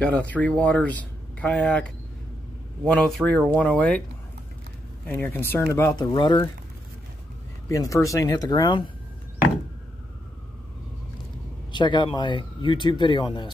got a Three Waters kayak 103 or 108 and you're concerned about the rudder being the first thing to hit the ground, check out my YouTube video on this.